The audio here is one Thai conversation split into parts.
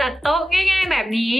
จัดโต๊ะง่าย ๆ แบบนี้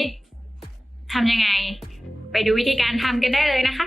ทำยังไง ไปดูวิธีการทำกันได้เลยนะคะ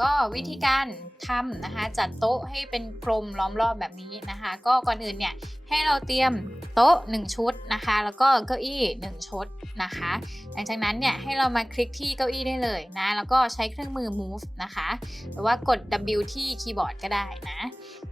ก็วิธีการทำนะคะ จัดโต๊ะให้เป็นกลมล้อมรอบแบบนี้นะคะ ก็ก่อนอื่นเนี่ยให้เราเตรียมโต๊ะ 1 ชุดนะคะ แล้วก็เก้าอี้ 1 ชุด นะคะ หลังจากนั้นเนี่ยให้เรามาคลิกที่เก้าอี้ได้เลยนะ แล้วก็ใช้เครื่องมือ move นะคะ หรือว่ากด W ที่คีย์บอร์ดก็ได้นะ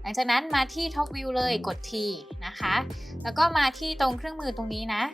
หลังจากนั้นมาที่ top view เลยกด T นะคะ แล้วก็มาที่ตรงเครื่องมือตรงนี้นะ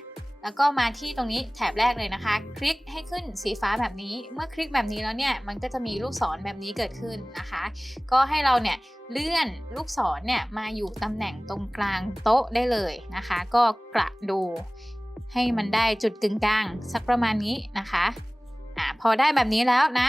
แล้วก็มาที่ตรงนี้แถบแรกเลยนะคะ คลิกให้ขึ้นสีฟ้าแบบนี้ เมื่อคลิกแบบนี้แล้วเนี่ย มันก็จะมีลูกศรแบบนี้เกิดขึ้นนะคะ ก็ให้เราเนี่ยเลื่อนลูกศรเนี่ยมาอยู่ตำแหน่งตรงกลางโต๊ะได้เลยนะคะ ก็กระดู ให้มันได้จุดกึ่งกลางสักประมาณนี้นะคะอ่าพอได้แบบนี้แล้วนะ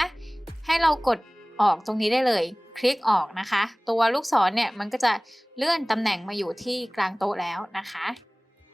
ให้เรากดออกตรงนี้ได้เลย คลิกออกนะคะ ตัวลูกศรเนี่ยมันก็จะเลื่อนตำแหน่งมาอยู่ที่กลางโต๊ะแล้วนะคะ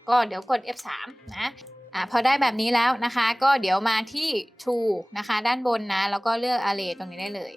ก็เดี๋ยวกด F3 นะอ่าพอได้แบบนี้แล้วนะคะ ก็เดี๋ยวมาที่ True นะคะ ด้านบนนะ แล้วก็เลือก Array ตรงนี้ได้เลย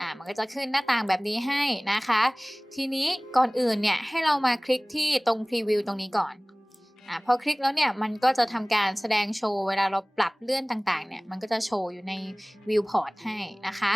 อ่ามันก็จะขึ้นหน้าต่างแบบนี้ให้นะคะ ทีนี้ก่อนอื่นเนี่ยให้เรามาคลิกที่ตรง Preview ตรงนี้ก่อน อ่าพอคลิกแล้วเนี่ยมันก็จะทำการแสดงโชว์เวลาเราปรับเลื่อนต่างๆเนี่ยมันก็จะโชว์อยู่ใน Viewport ให้นะคะ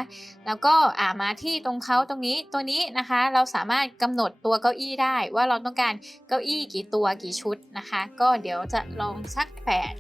แล้วก็อ่ามาที่ตรงเขาตรงนี้ตัวนี้นะคะ เราสามารถกำหนดตัวเก้าอี้ได้ ว่าเราต้องการเก้าอี้กี่ตัวกี่ชุดนะคะ ก็เดี๋ยวจะลองสักแปด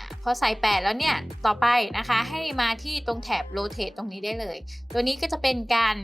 อะพอใส่ 8 แล้วเนี่ย ต่อไปนะคะให้มาที่ตรงแถบ rotate ตรงนี้ได้เลย ตัวนี้ก็จะเป็นการ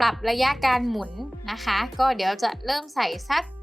ปรับระยะการหมุนนะคะ ก็เดี๋ยวจะเริ่มใส่สักอ่า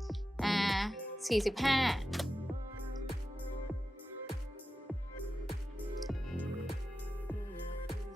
45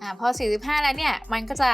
อ่าพอ 45 แล้วเนี่ยมันก็จะ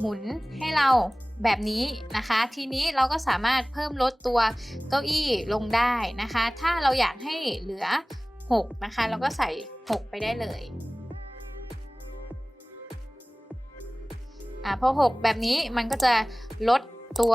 หมุนให้เราแบบนี้นะคะ ทีนี้เราก็สามารถเพิ่มลดตัวเก้าอี้ลงได้นะคะ ถ้าเราอยากให้เหลือ 6 นะคะ เราก็ใส่ 6 ไปได้เลยอ่าพอ 6 แบบนี้มันก็จะลดตัว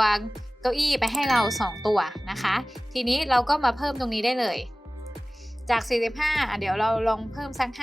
เก้าอี้ไปให้เรา 2 ตัวนะคะ ทีนี้เราก็มาเพิ่มตรงนี้ได้เลย จาก 45อะเดี๋ยวเราลองเพิ่มสัก55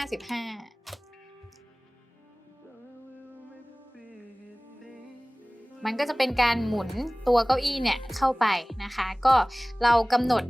มันก็จะเป็นการหมุนตัวเก้าอี้เนี่ยเข้าไปนะคะ ก็เรากำหนด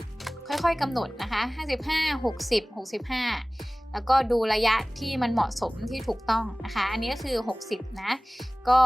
ค่อยๆกำหนดนะคะ 55 60 65 แล้วก็ดูระยะที่มันเหมาะสมที่ถูกต้องนะคะ อันนี้ก็คือ 60 นะ ก็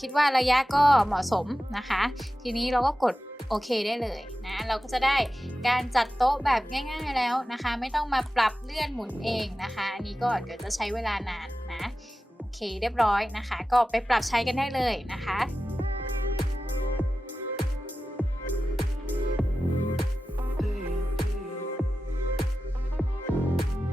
คิดว่าระยะก็เหมาะสมนะคะ ทีนี้เราก็กดโอเคได้เลยนะ เราก็จะได้การจัดโต๊ะแบบง่าย ๆแล้วนะคะ ไม่ต้องมาปรับเลื่อนหมุนเองนะคะ อันนี้ก็เดี๋ยวจะใช้เวลานานนะ โอเคเรียบร้อยนะคะ ก็ไปปรับใช้กันได้เลยนะคะ